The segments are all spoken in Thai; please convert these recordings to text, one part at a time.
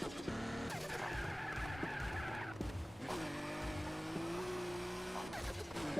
Thank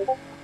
you.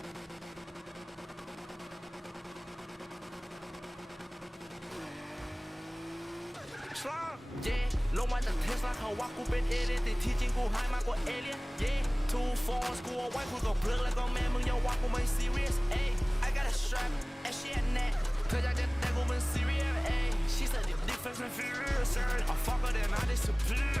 เย่ลงมาจากเทสลาเขาว่ากูเป็นเอเลี่ยนแต่ที่จริงกูหายมากกว่าเอเลี่ยนเย่ทูฟอร์สกูเอาไว้คุยกับเพื่อนแล้วก็แม่มึงอย่าว่ากูไม่ serious เอ้ I got a strap ไอ้ shit แน่เธออยากจะแต่กูมัน serious เอ้ she said the difference and furious I fuck her then I disappear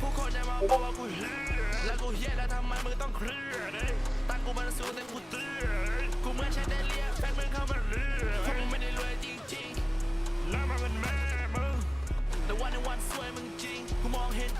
ผู้คนจะมาบอกว่ากูเฮียแล้วกูเฮียแล้วทำไมมึงต้องเครียดเอ้ตั้งกูมันสูงแต่กู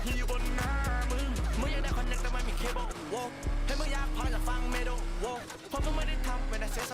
ฮีอยู่บนหน้ามึงมึงอยากได้คอนเนคแต่ไม่มีเคเบิลโว้ให้มึงอยากพังกับฟังเมโดโว้เพราะมึงไม่ได้ทำเป็นไอเซโซ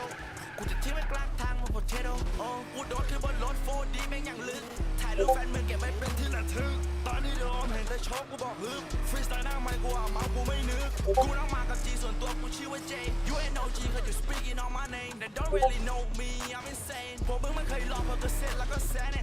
กูจะทิ้งไว้กลางทางมันโพเทโดโอ้กูโดดขึ้นบนรถโฟดีแม่งยังลึกถ่ายรูปแฟนมึงเก็บไว้เป็นที่ระทึกตอนนี้โดนเห็นแต่โชคกูบอกฮึบฟรีสไตล์หน้าไม่กูอะเมากูไม่นึกกูต้องมากับจีส่วนตัวกูชื่อว่าเจ You ain't no G cause you speaking on my name They don't really know me I'm insane พวกมึงไม่เคยลองเพราะก็เซ็ตแล้วก็แซน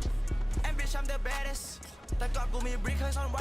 And bitch I'm the baddest แต่ก่อนกูมีบริคเคยซ่อนไว้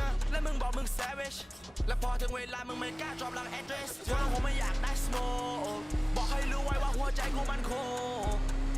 แมทเทรส yeah. และมึงบอกมึง savage และพอถึงเวลามึงไม่กล้า drop หลัง address เพราะผมไม่อยากได้ smoke บอกให้รู้ไว้ว่าหัวใจกูมันโค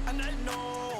And I know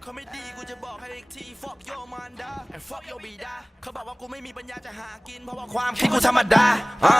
เป็นคนไม่ดีกูจะบอกให้อีกที fuck your man da and fuck your บิดาเขาบอกว่ากูไม่มีปัญญาจะหากินเพราะว่าความคิดกูธรรมดาอะ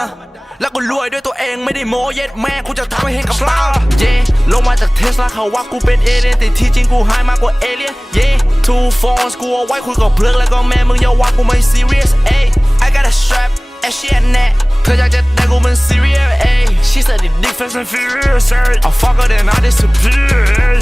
แล้วกูรวยด้วยตัวเองไม่ได้โมเย็ดแม่กูจะทำให้เห็นกับตาเย่ลงมาจากเทสลาเขาว่ากูเป็นเอเลี่ยนแต่ที่จริงกูหายมากกว่าเอเลี่ยนเย่ two phones กูเอาไว้คุยกับเพื่อนแล้วก็แม่มึงอย่าว่ากูไม่ serious เอ้ I got a strap ไอ้เชี่ยแน่เธออยากจะแต่กูมัน serious เอ้ย she said the difference and furious I fuck her then I disappear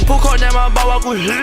ผู้คนจะมา กว่ากูเฮีย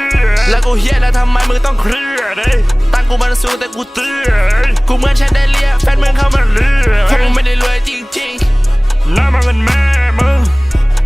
แล้วกูเฮียแล้วทำไมมึงต้องเครียดเอ้ยตั้งกูมันสูงแต่กูเตี้ยเอ้ยกูเหมือนแชนเดเลียแฟนมึงเข้ามาเลือกพวกมึงไม่ได้รวยจริงๆแล้วมันเป็นแม่มึง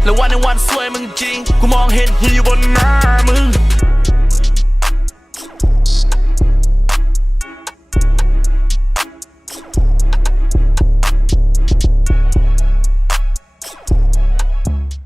แล้ววันในวันสวยมึงจริง กูมองเห็นที่อยู่บนหน้ามึง